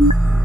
you.